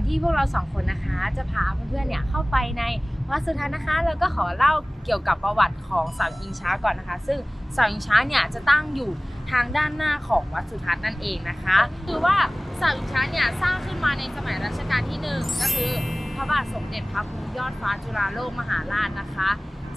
อนที่พวกเราสองคนนะคะ จะพาเพื่อนๆเนี่ยเข้าไปในวัดสุทัศน์นะคะ แล้วก็ขอเล่าเกี่ยวกับประวัติของเสาชิงช้าก่อนนะคะ ซึ่งเสาชิงช้าเนี่ยจะตั้งอยู่ทางด้านหน้าของวัดสุทัศน์นั่นเองนะคะ คือว่าเสาชิงช้าเนี่ยสร้างขึ้นมาในสมัยรัชกาลที่หนึ่งก็คือพระบาทสมเด็จพระพุทธยอดฟ้าจุฬาโลกมหาราชนะคะ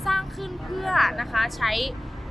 สร้างขึ้นเพื่อนะคะใช้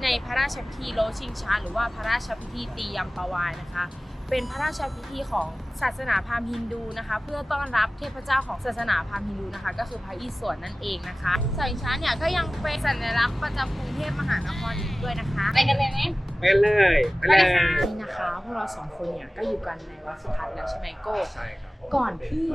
ในพระราชพิธีโลชิงช้า หรือว่าพระราชพิธีตียมปวายนะคะ เป็นพระราชพิธีของศาสนาพราหมณ์ฮินดูนะคะ เพื่อต้อนรับเทพเจ้าของศาสนาพราหมณ์ฮินดูนะคะ ก็คือพระอิศวรนั่นเองนะคะสายช้าเนี่ยก็ยังเป็นสัญลักษณ์ประจำกรุงเทพมหานครอีกด้วยนะคะไปกันเลยไหมไปเลยไปเลยนี่นะคะพวกเราสองคนเนี่ยก็อยู่กันในวัดสุทัศน์แล้วใช่ไหมโก้ใช่ครับก่อนที่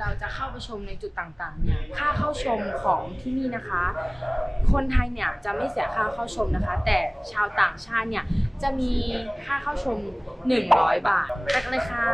เราจะเข้าไปชมในจุดต่างๆเนี่ยค่าเข้าชมของที่นี่นะคะ คนไทยเนี่ยจะไม่เสียค่าเข้าชมนะคะ แต่ชาวต่างชาติเนี่ยจะมีค่าเข้าชม 100 บาทไปกันเลยค่ะ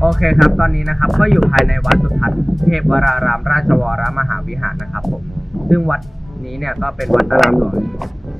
โอเคครับตอนนี้นะครับก็อยู่ภายในวัดสุทัศน์เทพวรารามราชวรมหาวิหารนะครับผมซึ่งวัดนี้เนี่ยก็เป็นวัดอารามหลวง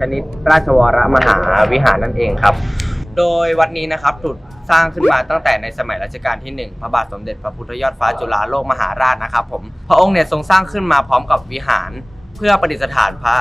ชนิดราชวรมหาวิหารนั่นเองครับ โดยวัดนี้นะครับถูกสร้างขึ้นมาตั้งแต่ในสมัยรัชกาลที่ 1 พระบาทสมเด็จพระพุทธยอดฟ้าจุฬาโลกมหาราชนะครับผมพระองค์เนี่ยทรงสร้างขึ้นมาพร้อมกับวิหาร เพื่อประดิษฐานพระ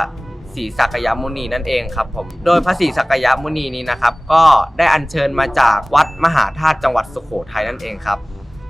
ศรีสักยมุนีนั่นเองครับผม โดยพระศรีสักยมุนีนี้นะครับ ก็ได้อัญเชิญมาจากวัดมหาธาตุจังหวัดสุโขทัยนั่นเองครับ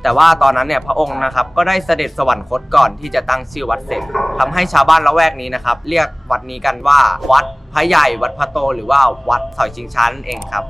แต่ว่าตอนนั้นเนี่ยพระองค์นะครับก็ได้เสด็จสวรรคตก่อนที่จะตั้งชื่อวัดเสร็จทำให้ชาวบ้านละแวกนี้นะครับ เรียกวัดนี้กันว่า วัดพระใหญ่วัดพระโต หรือว่าวัดเสาชิงช้านั่นเองครับ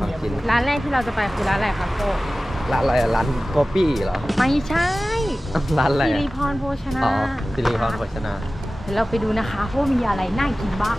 ของกินร้านแรกที่เราจะไปคือร้านอะไรครับโก้ร้านอะไรร้านโกปี้เหรอ ไม่ใช่ร้านอะไรสิริพรโภชนาอ๋อสิริพรโภชนาเดี๋ยวเราไปดูนะคะว่ามีอะไรน่ากินบ้าง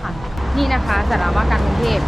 นี่นะคะสารว่าการกรุงเทพ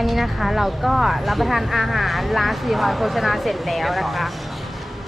อนนี้นะคะ เราก็รับประทานอาหารร้านสีพรโภชนาเสร็จแล้วนะคะ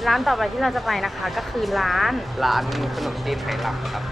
ร้านต่อไปที่เราจะไปนะคะ ก็คือร้าน ร้านขนมจีนไหหลำครับ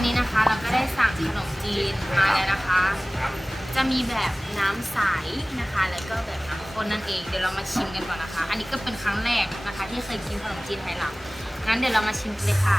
นนี้นะคะเราก็ได้สั่งขนมจีนมาแล้วนะคะ จะมีแบบน้ำใสนะคะ แล้วก็แบบน้ำข้นนั่นเอง เดี๋ยวเรามาชิมกันก่อนนะคะ อันนี้ก็เป็นครั้งแรกนะคะ ที่เคยกินขนมจีนไหหลำงั้นเดี๋ยวเรามาชิมกันเลยค่ะ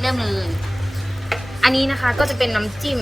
เริ่มเลย อันนี้นะคะก็จะเป็นน้ำจิ้ม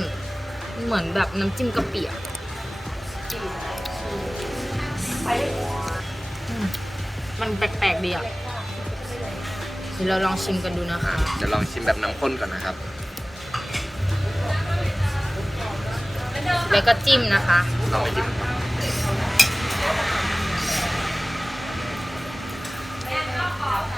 เหมือนแบบน้ำจิ้มกะปิอะมมันแปลกๆดีอะ เดี๋ยวเราลองชิมกันดูนะคะ จะลองชิมแบบน้ำข้นก่อนนะครับ แล้วก็จิ้มนะคะ ลองไปจิ้มก่อน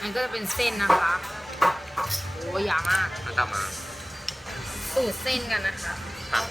อันก็จะเป็นเส้นนะคะโอ้ยาวมากแล้วตามมาสูตรเส้นกันนะคะตับ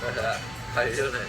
ก็จะไปเยอะเลย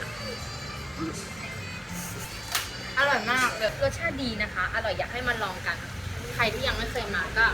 อร่อยมากแบบรสชาติดีนะคะ อร่อยอยากให้มาลองกัน ใครที่ยังไม่เคยมาก็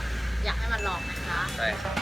อยากให้มาลองนะคะใช่ครับ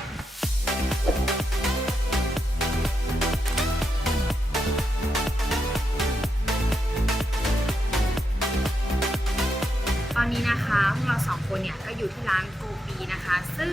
เราสองคนเนี่ยก็อยู่ที่ร้านโกปีนะคะ ซึ่ง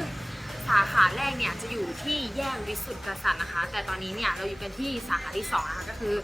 สาขาแรกเนี่ยจะอยู่ที่แยกวิสุทธิ์กษัตริย์นะคะ แต่ตอนนี้เนี่ยเราอยู่กันที่สาขาที่สองนะคะก็คือ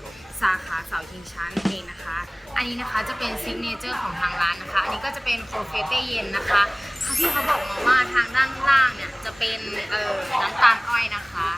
สาขาเสาชิงช้านั่นเองนะคะ อันนี้นะคะจะเป็นซิกเนเจอร์ของทางร้านนะคะ อันนี้ก็จะเป็นโคเฟเต้เย็นนะคะที่เขาบอกมาว่าทางด้านล่างเนี่ยจะเป็นเอ่อน้ำตาลอ้อยนะคะ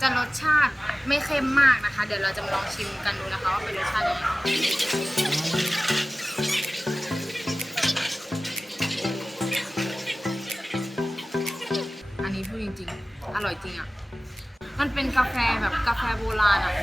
จะรสชาติไม่เค็มมากนะคะ เดี๋ยวเราจะมาลองชิมกันดูนะคะว่าเป็นรสชาติยังไง ร่อยจริงอะ มันเป็นกาแฟแบบกาแฟโบราณอะ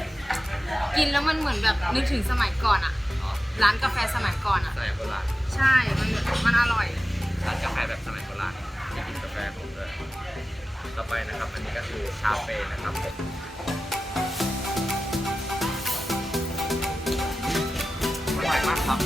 กินแล้วมันเหมือนแบบนึกถึงสมัยก่อนอะ ร้านกาแฟสมัยก่อนอะ สมัยโบราณใช่ มันมันอร่อย ร้านกาแฟแบบสมัยโบราณมีกลินกาแฟผมด้วยต่อไปนะครับ อันนี้ก็คือชาเฟนะครับผมอร่อยมากครับ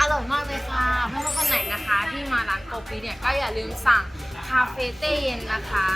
อร่อยมากเลยค่ะเพื่อนๆคนไหนนะคะ ที่มาร้านโกปีเนี่ยก็อย่าลืมสั่งคาเฟ่เต้เย็นนะคะ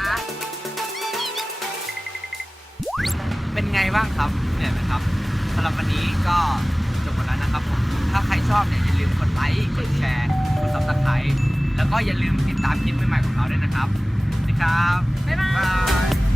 ไงบ้างครับเหนื่อยไหมครับสำหรับวันนี้ก็จบหมดแล้วนะครับผมถ้าใครชอบเนี่ยอย่าลืมกดไลค์กดแชร์กดซับสไครต์แล้วก็อย่าลืมติดตามคลิปใหม่ๆของเราด้วยนะครับสวัสดีครับ บ๊ายบาย บาย